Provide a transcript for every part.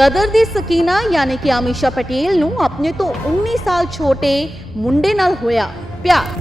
ਗਦਰ ਦੀ ਸਕੀਨਾ ਯਾਨੀ ਕਿ ਆਮਿਸ਼ਾ ਪਟੇਲ ਨੂੰ ਆਪਣੇ ਤੋਂ 19 ਸਾਲ ਛੋਟੇ ਮੁੰਡੇ ਨਾਲ ਹੋਇਆ ਪਿਆਰ।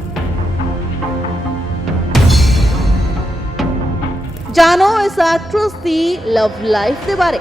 ਜਾਣੋ ਇਸ ਐਕਟਰੈਸ ਦੀ ਲਵ ਲਾਈਫ ਦੇ ਬਾਰੇ।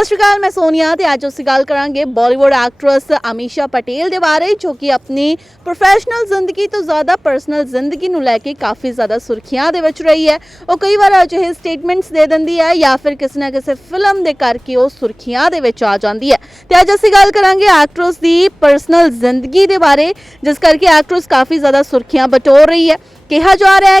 ਸਤਿ ਸ਼੍ਰੀ ਅਕਾਲ, ਮੈਂ ਸੋਨੀਆ ਤੇ ਅੱਜ ਅਸੀਂ ਗੱਲ ਕਰਾਂਗੇ ਬਾਲੀਵੁੱਡ ਐਕਟਰੈਸ ਅਮੀਸ਼ਾ ਪਟੇਲ ਦੇ ਬਾਰੇ, ਜੋ ਕਿ ਆਪਣੀ ਪ੍ਰੋਫੈਸ਼ਨਲ ਜ਼ਿੰਦਗੀ ਤੋਂ ਜ਼ਿਆਦਾ ਪਰਸਨਲ ਜ਼ਿੰਦਗੀ ਨੂੰ ਲੈ ਕੇ ਕਾਫੀ ਜ਼ਿਆਦਾ ਸੁਰਖੀਆਂ ਦੇ ਵਿੱਚ ਰਹੀ ਹੈ। ਉਹ ਕਈ ਵਾਰ ਅਜਿਹੇ ਸਟੇਟਮੈਂਟਸ ਦੇ ਦਿੰਦੀ ਹੈ ਜਾਂ ਫਿਰ ਕਿਸੇ ਨਾ ਕਿਸੇ ਫਿਲਮ ਦੇ ਕਰਕੇ ਉਹ ਸੁਰਖੀਆਂ ਦੇ ਵਿੱਚ ਆ ਜਾਂਦੀ ਹੈ। ਤੇ ਅੱਜ ਅਸੀਂ ਗੱਲ ਕਰਾਂਗੇ ਐਕਟਰੈਸ ਦੀ ਪਰਸਨਲ ਜ਼ਿੰਦਗੀ ਦੇ ਬਾਰੇ, ਜਿਸ ਕਰਕੇ ਐਕਟਰੈਸ ਕਾਫੀ ਜ਼ਿਆਦਾ ਸੁਰਖੀਆਂ ਬਟੋਰ ਰਹੀ ਹੈ। ਕਿਹਾ ਜਾ ਰਿਹਾ ਹੈ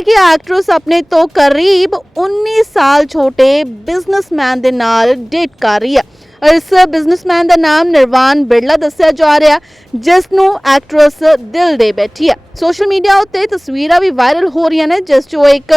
ਕਿ ਐਕਟਰਸ ਆਪਣੇ ਤੋਂ ਕਰੀਬ 19 ਸਾਲ ਛੋਟੇ ਬਿਜ਼ਨਸਮੈਨ ਦੇ ਨਾਲ ਡੇਟ ਕਰ ਰਹੀ ਹੈ। ਇਸ ਬਿਜ਼ਨਸਮੈਨ ਦਾ ਨਾਮ ਨਿਰਵਾਨ ਬਿਰਲਾ ਦੱਸਿਆ ਜਾ ਰਿਹਾ, ਜਿਸ ਨੂੰ ਐਕਟਰੈਸ ਦਿਲ ਦੇ ਬੈਠੀ ਹੈ। ਸੋਸ਼ਲ ਮੀਡੀਆ ਉੱਤੇ ਤਸਵੀਰਾਂ ਵੀ ਵਾਇਰਲ ਹੋ ਰਹੀਆਂ ਨੇ, ਜਿਸ 'ਚ ਉਹ ਇੱਕ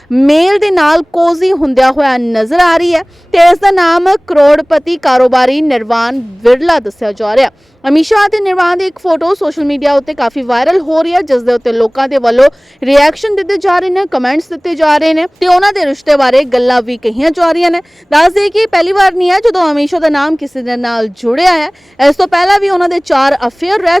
ਮੇਲ ਦੇ ਨਾਲ ਕੋਜ਼ੀ ਹੁੰਦਿਆ ਹੋਇਆ ਨਜ਼ਰ ਆ ਰਹੀ ਹੈ ਤੇ ਇਸ ਦਾ ਨਾਮ ਕਰੋੜਪਤੀ ਕਾਰੋਬਾਰੀ ਨਿਰਵਾਨ ਬਿਰਲਾ ਦੱਸਿਆ ਜਾ ਰਿਹਾ। ਅਮੀਸ਼ਾ ਅਤੇ ਨਿਰਵਾਨ ਦੀ ਇੱਕ ਫੋਟੋ ਸੋਸ਼ਲ ਮੀਡੀਆ ਉੱਤੇ ਕਾਫੀ ਵਾਇਰਲ ਹੋ ਰਹੀ ਹੈ, ਜਿਸ ਦੇ ਉੱਤੇ ਲੋਕਾਂ ਦੇ ਵੱਲੋਂ ਰਿਐਕਸ਼ਨ ਦਿੱਤੇ ਜਾ ਰਹੇ ਨੇ ਕਮੈਂਟਸ ਦਿੱਤੇ ਜਾ ਰਹੇ ਨੇ ਤੇ ਉਹਨਾਂ ਦੇ ਰਿਸ਼ਤੇ ਬਾਰੇ ਗੱਲਾਂ ਵੀ ਕਹੀਆਂ ਜਾ ਰਹੀਆਂ ਨੇ। ਦੱਸ ਦਈਏ ਕਿ ਪਹਿਲੀ ਵਾਰ ਨਹੀਂ ਹੈ ਜਦੋਂ ਅਮੀਸ਼ਾ ਦਾ ਨਾਮ ਕਿਸੇ ਦੇ ਨਾਲ ਜੁੜਿਆ ਹੈ। ਇਸ ਤੋਂ ਪਹਿਲਾਂ ਵੀ ਉਹਨਾਂ ਦੇ ਚਾਰ ਅਫੇਅਰ ਰਹਿ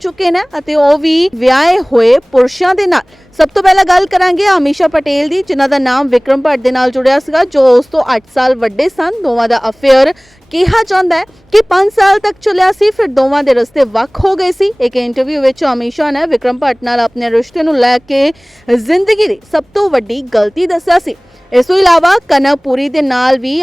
ਚੁੱਕੇ ਨੇ ਅਤੇ ਉਹ ਵੀ ਵਿਆਹੇ ਹੋਏ ਪੁਰਸ਼ਾਂ ਦੇ ਨਾਲ। ਸਭ ਤੋਂ ਪਹਿਲਾਂ ਗੱਲ ਕਰਾਂਗੇ ਅਮੀਸ਼ਾ ਪਟੇਲ ਦੀ, ਜਿਨ੍ਹਾਂ ਦਾ ਨਾਮ ਵਿਕਰਮ ਭੱਟ ਦੇ ਨਾਲ ਜੁੜਿਆ ਸੀਗਾ, ਜੋ ਉਸ ਤੋਂ 8 ਸਾਲ ਵੱਡੇ ਸਨ। ਦੋਵਾਂ ਦਾ ਅਫੇਅਰ ਕਿਹਾ ਜਾਂਦਾ ਹੈ ਕਿ 5 ਸਾਲ ਤੱਕ ਚੱਲਿਆ ਸੀ, ਫਿਰ ਦੋਵਾਂ ਦੇ ਰਸਤੇ ਵੱਖ ਹੋ ਗਏ ਸੀ। ਇੱਕ ਇੰਟਰਵਿਊ ਵਿੱਚ ਅਮੀਸ਼ਾ ਨੇ ਵਿਕਰਮ ਭੱਟ ਨਾਲ ਆਪਣੇ ਰਿਸ਼ਤੇ ਨੂੰ ਲੈ ਕੇ ਜ਼ਿੰਦਗੀ ਦੀ ਸਭ ਤੋਂ ਵੱਡੀ ਗਲਤੀ ਦੱਸਿਆ ਸੀ। ਇਸ ਤੋਂ ਇਲਾਵਾ ਕਨਪੂਰੀ ਦੇ ਨਾਲ ਵੀ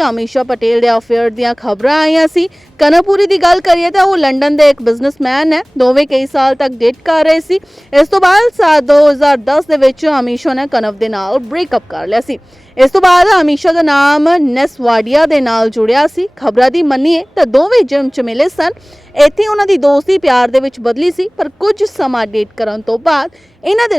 ਅਮੀਸ਼ਾ ਪਟੇਲ ਦੇ ਅਫੇਅਰ ਦੀਆਂ ਖਬਰਾਂ ਆਈਆਂ ਸੀ। ਕਨਪੂਰੀ ਦੀ ਗੱਲ ਕਰੀਏ ਤਾਂ ਉਹ ਲੰਡਨ ਦੇ ਇੱਕ ਬਿਜ਼ਨਸਮੈਨ ਹੈ। ਦੋਵੇਂ ਕਈ ਸਾਲ ਤੱਕ ਡੇਟ ਕਰ ਰਹੇ ਸੀ। ਇਸ ਤੋਂ ਬਾਅਦ ਸਾਲ 2010 ਦੇ ਵਿੱਚ ਅਮੀਸ਼ਾ ਨੇ ਕਨਵ ਦੇ ਨਾਲ ਬ੍ਰੇਕਅਪ ਕਰ ਲਿਆ ਸੀ। ਇਸ ਤੋਂ ਬਾਅਦ ਅਮੀਸ਼ਾ ਦਾ ਨਾਮ ਨੈਸਵਾਡੀਆ ਦੇ ਨਾਲ ਜੁੜਿਆ ਸੀ। ਖਬਰਾਂ ਦੀ ਮੰਨੀਏ ਤਾਂ ਦੋਵੇਂ ਜਿਮ ਚ ਮਿਲੇ ਸਨ। ਇੱਥੇ ਉਹਨਾਂ ਦੀ ਦੋਸਤੀ ਪਿਆਰ ਦੇ ਵਿੱਚ ਬਦਲੀ ਸੀ, ਪਰ ਕੁਝ ਸਮਾਂ ਡੇਟ ਕਰਨ ਤੋਂ ਬਾਅਦ ਇਹਨਾਂ ਦੇ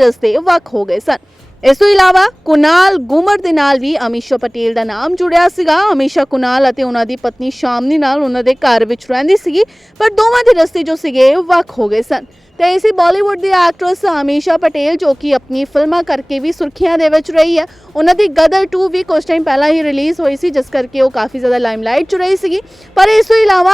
ਰਸਤੇ ਵੱਖ ਹੋ ਗਏ ਸਨ। ਇਸ ਤੋਂ ਇਲਾਵਾ ਕੁਨਾਲ ਗੁਮਰ ਦੇ ਨਾਲ ਵੀ ਅਮੀਸ਼ਾ ਪਟੇਲ ਦਾ ਨਾਮ ਜੁੜਿਆ ਸੀਗਾ। ਅਮੀਸ਼ਾ, ਕੁਨਾਲ ਅਤੇ ਉਹਨਾਂ ਦੀ ਪਤਨੀ ਸ਼ਾਮਨੀ ਨਾਲ ਉਹਨਾਂ ਦੇ ਘਰ ਵਿੱਚ ਰਹਿੰਦੀ ਸੀਗੀ, ਪਰ ਦੋਵਾਂ ਦੇ ਰਸਤੇ ਜੋ ਸੀਗੇ ਵੱਖ ਹੋ ਗਏ ਸਨ। ਤੇ ਇਸੇ ਬਾਲੀਵੁੱਡ ਦੀ ਐਕਟਰੈਸ ਅਮੀਸ਼ਾ ਪਟੇਲ ਜੋ ਕਿ ਆਪਣੀ ਫਿਲਮਾਂ ਕਰਕੇ ਵੀ ਸੁਰਖੀਆਂ ਦੇ ਵਿੱਚ ਰਹੀ ਹੈ, ਉਹਨਾਂ ਦੀ ਗਦਰ 2 ਵੀ ਕੁਝ ਟਾਈਮ ਪਹਿਲਾਂ ਹੀ ਰਿਲੀਜ਼ ਹੋਈ ਸੀ, ਜਿਸ ਕਰਕੇ ਉਹ ਕਾਫੀ ਜ਼ਿਆਦਾ ਲਾਈਮਲਾਈਟ 'ਚ ਰਹੀ ਸੀਗੀ। ਪਰ ਇਸ ਤੋਂ ਇਲਾਵਾ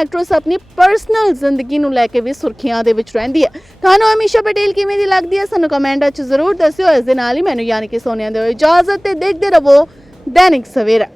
ਐਕਟਰੈਸ ਆਪਣੀ ਪਰਸਨਲ ਜ਼ਿੰਦਗੀ ਨੂੰ ਲੈ ਕੇ ਵੀ ਸੁਰਖੀਆਂ ਦੇ ਵਿੱਚ ਰਹਿੰਦੀ ਹੈ। ਤੁਹਾਨੂੰ ਅਮੀਸ਼ਾ ਪਟੇਲ ਕਿਵੇਂ ਦੀ ਲੱਗਦੀ ਹੈ? ਸਾਨੂੰ ਕਮੈਂਟ ਵਿੱਚ ਜ਼ਰੂਰ ਦੱਸਿਓ। ਇਸ ਦੇ ਨਾਲ ਹੀ ਮੈਨੂੰ ਯਾਨੀ ਕਿ ਸੋਨੀਆ ਦਿਓ ਇਜਾਜ਼ਤ ਤੇ ਦੇਖਦੇ ਰਹੋ ਦੈਨਿਕ ਸਵੇਰਾ।